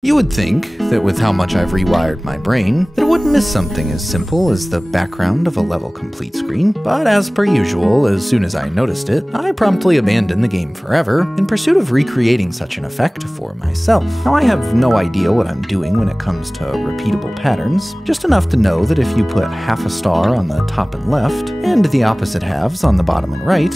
You would think that with how much I've rewired my brain, that it wouldn't miss something as simple as the background of a level complete screen, but as per usual, as soon as I noticed it, I promptly abandoned the game forever in pursuit of recreating such an effect for myself. Now I have no idea what I'm doing when it comes to repeatable patterns, just enough to know that if you put half a star on the top and left, and the opposite halves on the bottom and right,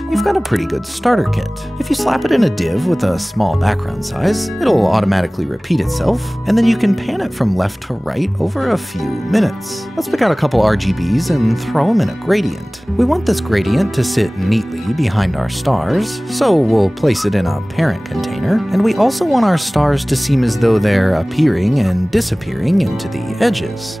you've got a pretty good starter kit. If you slap it in a div with a small background size, it'll automatically repeat itself and then you can pan it from left to right over a few minutes. Let's pick out a couple RGBs and throw them in a gradient. We want this gradient to sit neatly behind our stars, so we'll place it in a parent container, and we also want our stars to seem as though they're appearing and disappearing into the edges.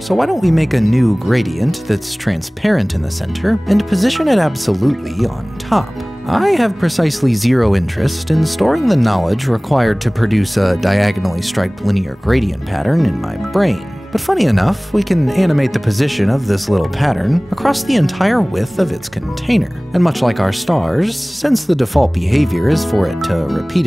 So why don't we make a new gradient that's transparent in the center and position it absolutely on top. I have precisely zero interest in storing the knowledge required to produce a diagonally striped linear gradient pattern in my brain. But funny enough, we can animate the position of this little pattern across the entire width of its container. And much like our stars, since the default behavior is for it to repeat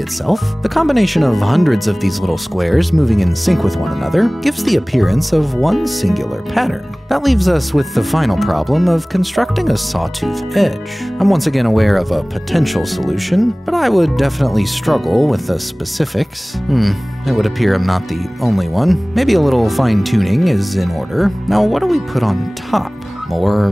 itself, the combination of hundreds of these little squares moving in sync with one another gives the appearance of one singular pattern. That leaves us with the final problem of constructing a sawtooth edge. I'm once again aware of a potential solution, but I would definitely struggle with the specifics. Hmm, it would appear I'm not the only one. Maybe a little fine tuning is in order. Now, what do we put on top? More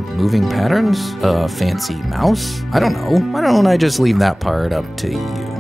moving patterns? A fancy mouse? I don't know. Why don't I just leave that part up to you?